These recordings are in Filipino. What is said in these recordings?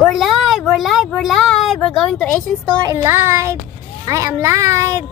We're live, we're live, we're live. We're going to Asian store in live. I am live.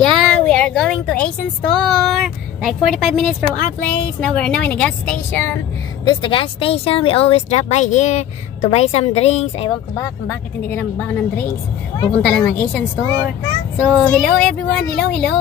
Yeah, we are going to Asian store. Like 45 minutes from our place. Now we're now in a gas station. This is the gas station. We always drop by here to buy some drinks. Ewan ko ba bakit hindi nila magbaon ng drinks. Pupunta lang ng Asian store. So, hello everyone. Hello, hello.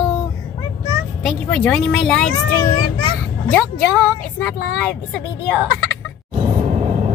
Thank you for joining my live stream. Joke, joke. It's not live. It's a video.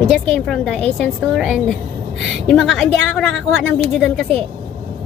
We just came from the Asian store and yung mga, hindi ako nakakuha ng video doon kasi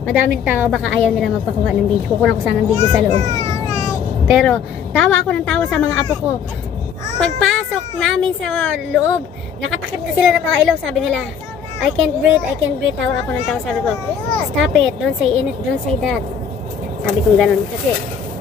madaming tao baka ayaw nila magpakuha ng video. Kukuha ko sana ng video sa loob. Pero tawa ako ng tawa sa mga apo ko. Pagpasok namin sa loob, nakatakip na sila ng mga ilaw. Sabi nila, I can't breathe, I can't breathe. Tawa ako ng tawa. Sabi ko, stop it, don't say it, don't say that. Sabi kong ganun. Kasi,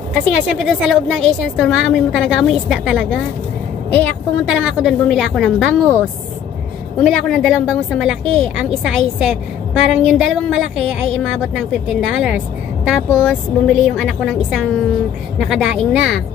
kasi nga, syempre doon sa loob ng Asian store, maamoy mo talaga, amoy isda talaga. Eh, ako pumunta lang ako doon, bumili ako ng bangos. Bumili ako ng dalawang bangus na malaki. Ang isa ay se, parang yung dalawang malaki ay imabot ng $15. Tapos, bumili yung anak ko ng isang nakadaing na.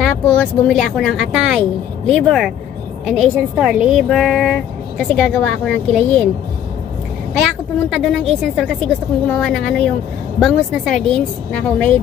Tapos, bumili ako ng atay, liver, an Asian store, liver, kasi gagawa ako ng kilayin. Kaya ako pumunta doon ng Asian store kasi gusto kong gumawa ng ano yung bangus na sardines na homemade.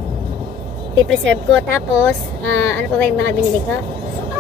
Pipreserve ko. Tapos, ah, ano pa ba yung mga binili ko?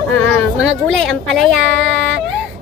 Ah, mga gulay, ampalaya,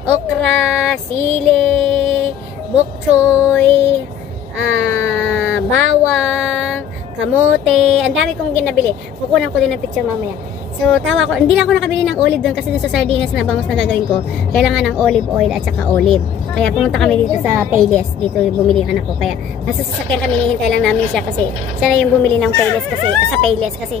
okra, sili, bok choy, ah, bawang, kamote, ang dami kong ginabili. Kukunan ko din ng picture mamaya. So, tawa ko, hindi na ako nakabili ng olive doon kasi dun sa sardinas na bangus na gagawin ko, kailangan ng olive oil at saka olive. Kaya pumunta kami dito sa Payless, dito bumili yung anak ko. Kaya nasa sasakyan kami, hinihintay lang namin siya kasi siya na yung bumili ng Payless kasi, sa Payless kasi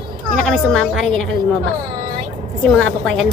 hindi na kami sumama, para hindi na kami lumabas. Kasi mga apo ko ay ano.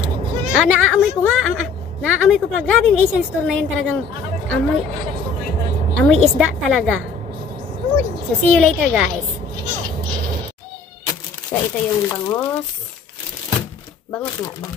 Ah, naaamoy ko nga, ang, ah, naaamoy ko pa. Grabe yung Asian store na yun talagang amoy, amoy isda talaga. So, see you later guys. So, ito yung bangus. Bangus nga ba?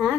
Ha?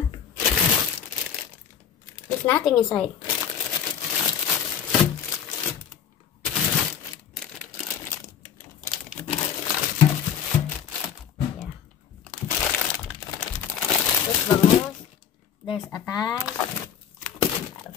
There's nothing inside.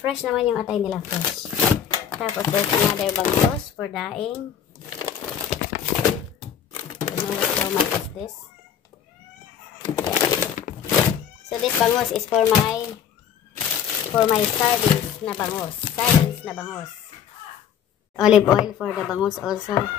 Fresh naman yung atay nila, fresh. Tapos there's another bangus for daing. I don't know how much is this. So this bangus is for my for my sardines na bangus. Sardines na bangus. Olive oil for the bangus also.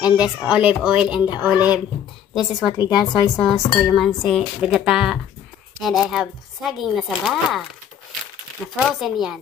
And this olive oil and the olive. This is what we got. Soy sauce, toyo manse, bigata. And I have saging na saba. Na frozen yan.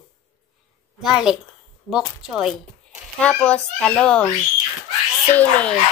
Garlic, bok choy. Tapos talong, sili,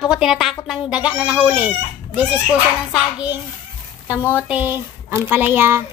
Ako tinatakot ng daga na nahuli. This is puso ng saging, kamote, ampalaya,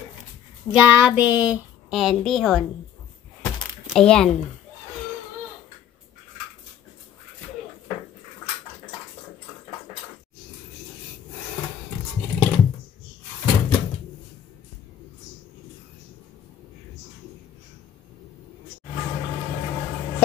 gabe, and bihon. Ayan.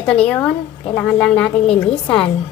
Ito na yun. Kailangan lang natin linisan.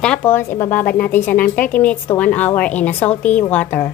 Tapos, ibababad natin siya ng 30 minutes to 1 hour in a salty water.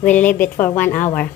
We'll leave it for 1 hour.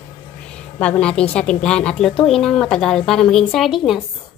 Bago natin siya timplahan at lutuin ng matagal para maging sardinas.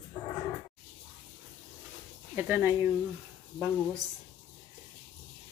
Ito na yung bangus.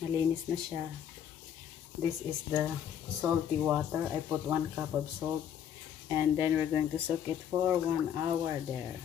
Malinis na siya. This is the salty water. I put 1 cup of salt. And then we're going to soak it for 1 hour there.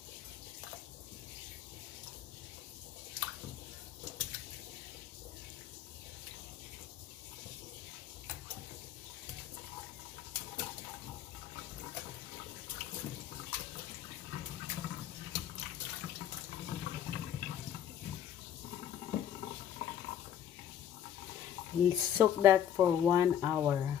Soak that for 1 hour.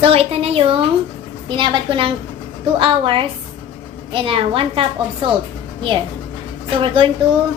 So, ito na yung ko ng 2 hours and uh, 1 cup of salt here. So, we're going to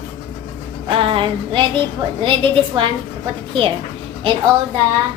uh, ready ready this one to put it here. And all the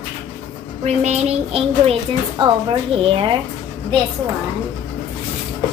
remaining ingredients over here. This one.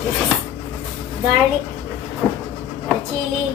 This is garlic chili.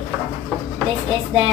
This is the...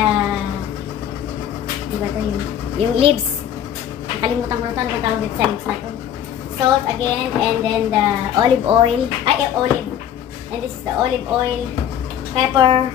Di ba ito yung, yung leaves. Nakalimutan ko na ito. Ano ba tawag sa leaves na ito? Salt again. And then the olive oil. Ay, eh, olive. And this is the olive oil. Pepper.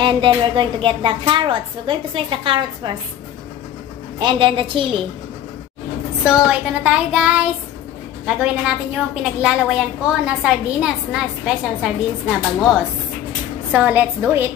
And then we're going to get the carrots. We're going to slice the carrots first. And then the chili. So, ito na tayo guys. Gagawin na natin yung pinaglalawayan ko na sardinas na special sardines na bangos. So, let's do it.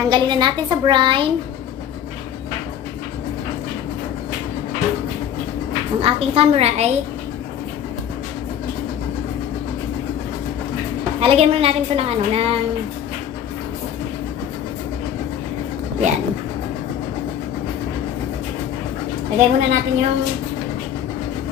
Tanggalin na natin sa brine. Ang aking camera ay Halagyan muna natin ito ng ano, ng yan. Lagay muna natin yung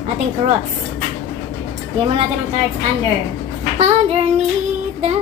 ating cross. Lagyan muna natin ang cards under. Underneath the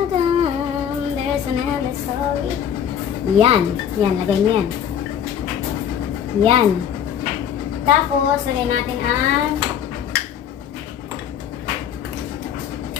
dome, there's an endless story. Yan. Yan, lagay mo yan. Yan. Tapos, lagay natin ang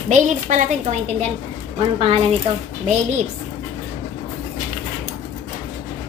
bay leaves pala ito. Hindi ko maintindihan kung anong pangalan nito. Bay leaves.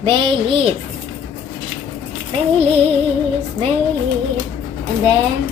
Bay leaves. Bay leaves. Bay leaves. And then,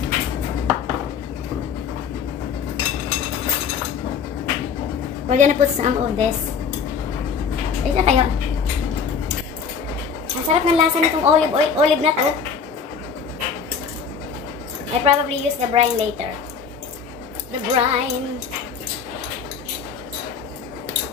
we're gonna put some of this. Na kayo. Ang sarap ng lasa nitong olive oil. Olive na to. I probably use the brine later. The brine.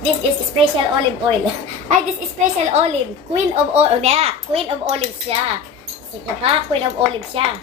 This is special olive oil. Ay, this is special olive. Queen of olive. Yeah, queen of olive siya. Sige ha, queen of olive siya.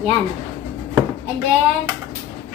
Yan. And then,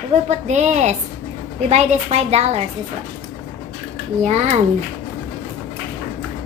we will put this. We buy this $5. This one. Yan.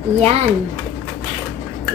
Yan.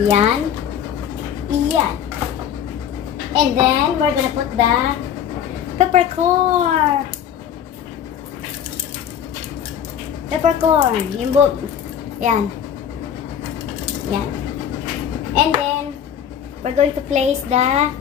Yan. Yan. And then, we're gonna put the peppercorn. Peppercorn. Yung bu... Yan. Yan. And then, we're going to place the...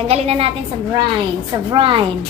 Tanggalin na natin sa brine. Sa brine.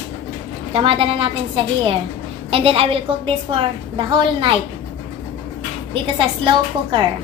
Kamada na natin sa here. And then, I will cook this for the whole night. Dito sa slow cooker.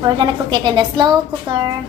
We're gonna cook it in the slow cooker.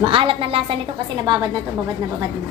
Maalat na lasa nito kasi nababad na to, babad na babad na.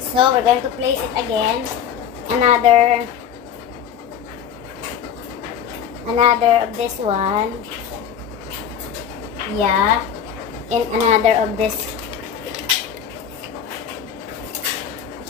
So, we're going to place it again. Another another of this one. Yeah. And another of this.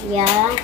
Yeah.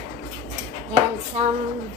And some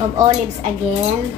of olives again.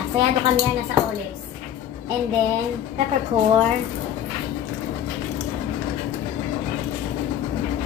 Asayado kami yan nasa olives. And then, peppercorn.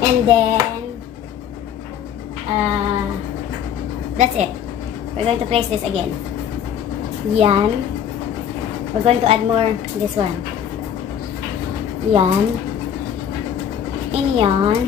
And then, uh, that's it. We're going to place this again. Yan. We're going to add more this one. Yan. And yan.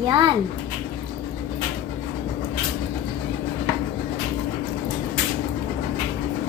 Yan.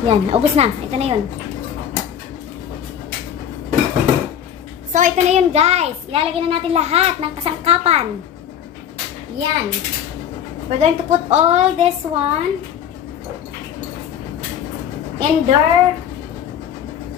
Yan. Ubus na. Ito na yun. So, ito na yun guys. Ilalagay na natin lahat ng kasangkapan. Yan. We're going to put all this one in there.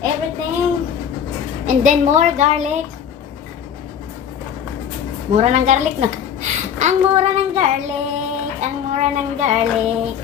Everything. And then more garlic. Mura ng garlic na. Ang mura ng garlic. Ang mura ng garlic.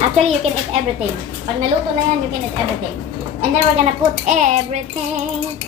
Actually, you can eat everything. Pag naluto na yan, you can eat everything. And then we're gonna put everything.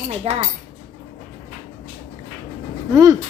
Oh my God. Mmm.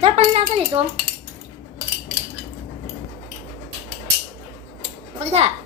Sarap ang lasa nito. That?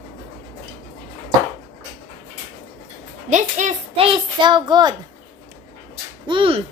This is tastes so good. Mmm.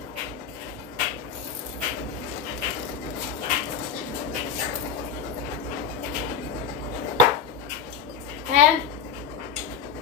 And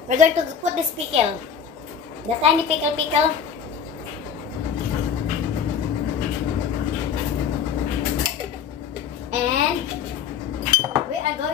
we're going to put this pickle. The tiny pickle pickle.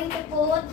Going to put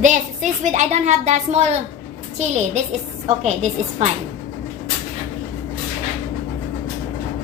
this. Since with I don't have the small chili, this is okay. This is fine.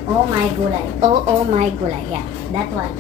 Oh my gulay. Oh, oh my gulay. Yeah, that one.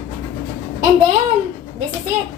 And then, this is it.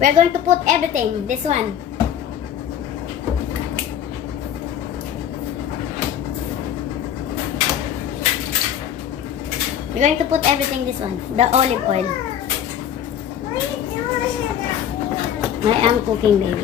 We're going to put everything. This one. We're going to put everything this one. The olive oil. I am cooking, baby.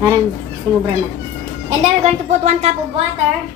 Parang sumubra na. And then we're going to put one cup of water.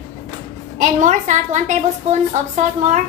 And more salt. One tablespoon of salt more.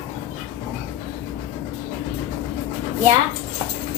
Yeah.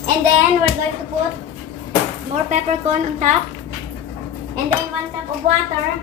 And then we're going to put more peppercorn on top. And then one cup of water.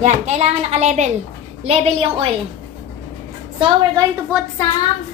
Yan, kailangan naka-level. Level yung oil. So, we're going to put some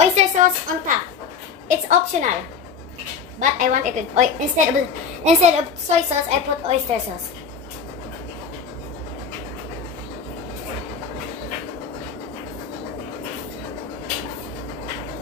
oyster sauce on top. It's optional. But I want it with oil. Instead of, instead of soy sauce, I put oyster sauce.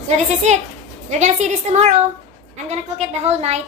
So this is it. You're gonna see this tomorrow. I'm gonna cook it the whole night.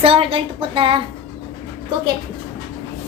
So we're going to put the cook it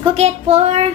cook it for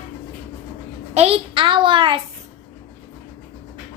eight hours.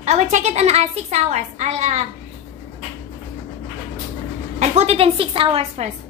I will check it on uh, six hours. I'll uh, I'll put it in six hours first.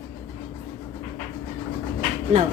No.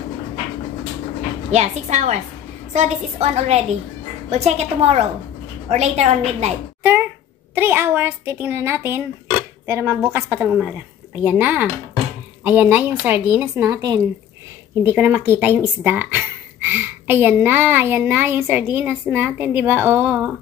Yeah, six hours. So this is on already. We'll check it tomorrow or later on midnight. After three hours, titingnan natin. Pero mabukas pa itong umaga. Ayan na. Ayan na yung sardinas natin. Hindi ko na makita yung isda. ayan na, ayan na yung sardinas natin, di ba? Oh.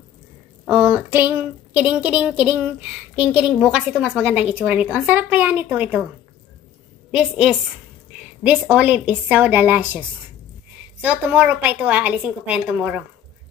Oh, kling, kidding, kidding, kidding, kidding, kidding. Bukas ito, mas magandang itsura nito. Ang sarap kaya nito, ito. This is, this olive is so delicious. So, tomorrow pa ito, ah. Alisin ko pa yan tomorrow.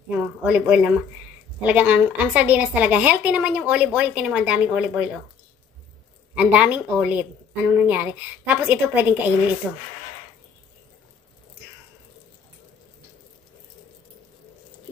Yung olive oil naman. Talagang, ang, ang sardinas talaga. Healthy naman yung olive oil. Tinan mo, ang daming olive oil, oh. Ang daming olive. Anong nangyari? Tapos ito, pwedeng kainin ito.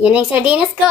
Yan yung sardinas ko!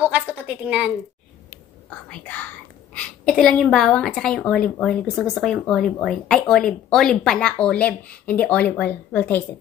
Bukas ko ito titingnan. Oh my God. Ito lang yung bawang at saka yung olive oil. Gusto gusto ko yung olive oil. Ay, olive. Olive pala. Olive. Hindi olive oil. We'll taste it.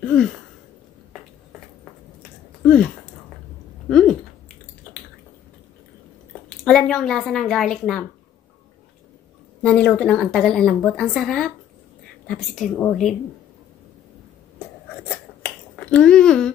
Mmm. Mmm. Mmm. Alam nyo ang lasa ng garlic na na niluto ng antagal ang lambot. Ang sarap. Tapos ito yung olive. Mmm.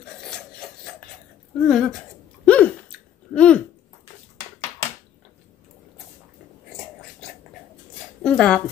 Mmm. Mmm. Mmm. Ang sarap.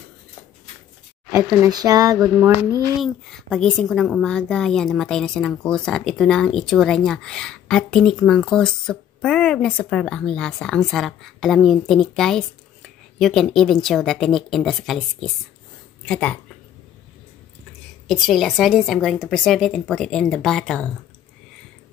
Ito na siya. Good morning. Pagising ko ng umaga, yan, namatay na siya ng kusa at ito na ang itsura niya. At tinikman ko, superb na superb ang lasa. Ang sarap. Alam niyo yung tinik, guys? You can even show that the tinik in the kaliskis. Look at that. It's really a sardines. I'm going to preserve it and put it in the bottle.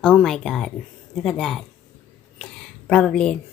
Oh my God. Look at that. Probably,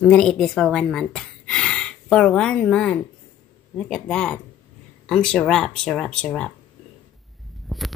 I'm gonna eat this for one month. for one month. Look at that. Ang syrup, syrup, syrup.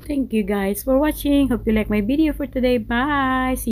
Thank you guys for watching. Hope you like my video for today. Bye. See